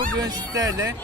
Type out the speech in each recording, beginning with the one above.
bugün sizlerle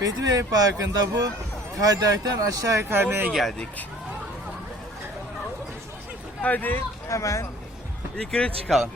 Bey Parkı'nda bu kaydıraktan aşağı kaymaya geldik. Hadi hemen yukarı çıkalım.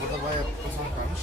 Burada bayağı uzun kalmış.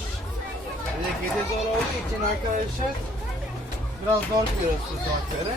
De gece zor olduğu için arkadaşlar biraz zor görüyorsunuz sokakları.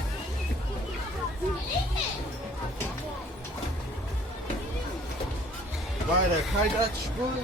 Bayrak kaydırak çıkıyoruz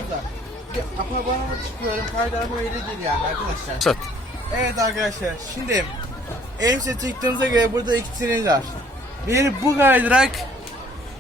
bir apartmana çıkıyorum kaydırak öyle değil yani arkadaşlar. Evet arkadaşlar şimdi üstte çıktığımıza göre burada iki tünel var. Bir bu kaydırak,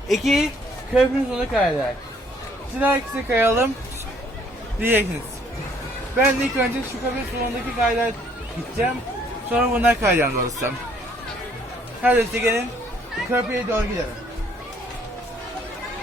iki köprünün sonu kaydırak. Siz hangisine kayalım diyeceksiniz. Ben ilk önce şu köprünün sonundaki kaydırak gideceğim. Sonra bundan kayacağım dostum. Hadi işte gelin köprüye doğru gidelim.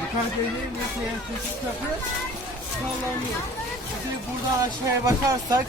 Yukarı gelin mesela küçük köprü sallanıyor. Şimdi buradan aşağıya bakarsak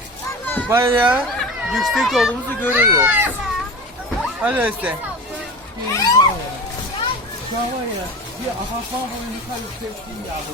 bayağı yüksek olduğumuzu görürüz. Hadi işte. Şu an var ya bir apartman boyu yukarı yüksekliğim ya bu.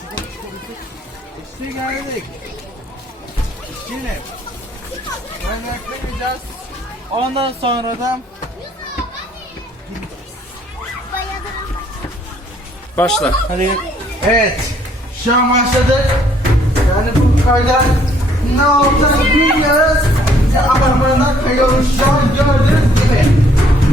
Şuradan. İşte geldik. Şimdi Kaynaklayacağız. Ondan sonra da Başla. Hadi. Evet. Şu an başladık. Yani bu kayda ne olduğunu bilmiyoruz. Ya apartmandan kayıyoruz şu an gördüğünüz gibi.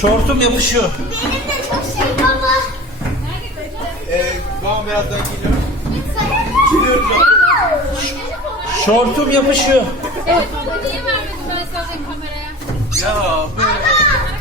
Şortum yapışıyor. Benim de çok şey baba. Ee, ben birazdan geliyorum. Şortum yapışıyor. Evet baba niye vermedin ben sadece kameraya? Ya bu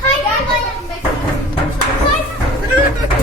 Hayır hayır.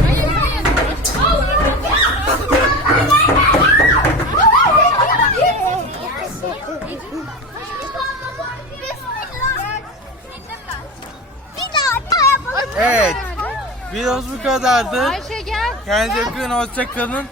Hayır hayır. Bir daha yapalım. Evet. Videomuz bu kadardı. Ayşe gel. Kendinize bakın, hoşça kalın.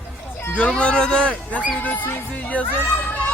Yorumlara da nasıl video istediğinizi yazın.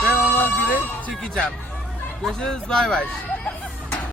Ben onları bile çekeceğim. Görüşürüz, bay bay.